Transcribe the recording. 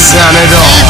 sound at all.